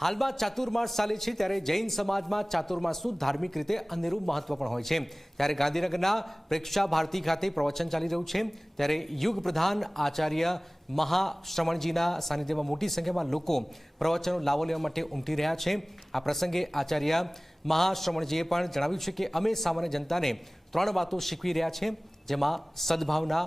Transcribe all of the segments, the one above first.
હાલમાં ચાતુર્માસ ચાલે છે ત્યારે જૈન સમાજમાં ચાતુર્માસનું ધાર્મિક રીતે અનેરું મહત્વ પણ હોય છે. ત્યારે ગાંધીનગરના પ્રેક્ષા ભારતી ખાતે પ્રવચન ચાલી રહ્યું છે. ત્યારે યુગ પ્રધાન આચાર્ય મહાશ્રવણજીના સાનિધ્યમાં મોટી સંખ્યામાં લોકો પ્રવચનો લાવો લેવા માટે ઉમટી રહ્યા છે. આ પ્રસંગે આચાર્ય મહાશ્રવણજીએ પણ જણાવ્યું છે કે અમે સામાન્ય જનતાને ત્રણ વાતો શીખવી રહ્યા છે, જેમાં સદભાવના,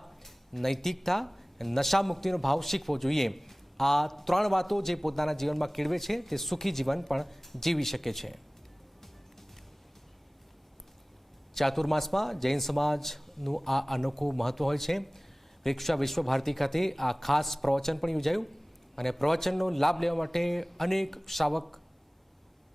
નૈતિકતા, નશામુક્તિનો ભાવ શીખવો જોઈએ. આ ત્રણ વાતો જે પોતાના જીવનમાં કેળવે છે, તે સુખી જીવન પણ જીવી શકે છે. ચાતુર્માસમાં જૈન સમાજનું આ અનોખું મહત્વ હોય છે. પ્રેક્ષા વિશ્વ ભારતી ખાતે આ ખાસ પ્રવચન પણ યોજાયું અને પ્રવચનનો લાભ લેવા માટે અનેક શ્રાવક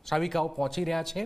શ્રાવિકાઓ પહોંચી રહ્યા છે.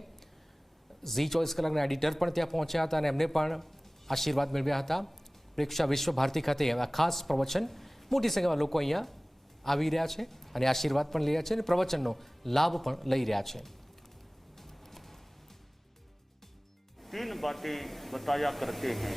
ઝી ચોવીસ કલાકના એડિટર પણ ત્યાં પહોંચ્યા હતા અને એમને પણ આશીર્વાદ મેળવ્યા હતા. પ્રેક્ષા વિશ્વ ભારતી ખાતે આ ખાસ પ્રવચન મોટી સંખ્યામાં લોકો અહીંયા આવી રહ્યા છે અને આશીર્વાદ પણ લઈ રહ્યા છે અને પ્રવચનનો લાભ પણ લઈ રહ્યા છે तीन बातें बताया करते हैं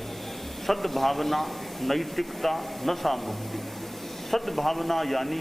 सद्भावना नैतिकता नशा मुक्ति सद्भावना यानी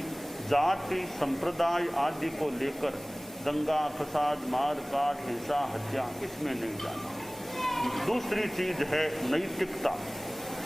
जाति संप्रदाय आदि को लेकर दंगा फसाद मार काट हिंसा हत्या इसमें नहीं जाना दूसरी चीज है नैतिकता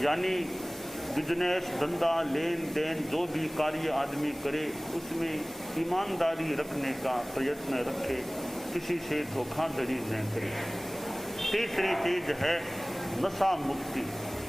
यानी बिज़नेस, धंधा लेन देन जो भी कार्य आदमी करे, उसमें ईमानदारी रखने का प्रयत्न रखे, किसी से धोखाधड़ी न करे। तीसरी चीज़ है नशा मुक्ति।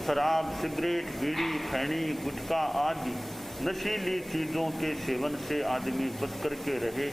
शराब, सिगरेट, बीड़ी, खैनी, गुटखा आदि नशीली चीज़ों के सेवन से आदमी बच करके रहे।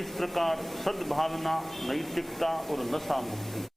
इस प्रकार सद्भावना, नैतिकता और नशा मुक्ति।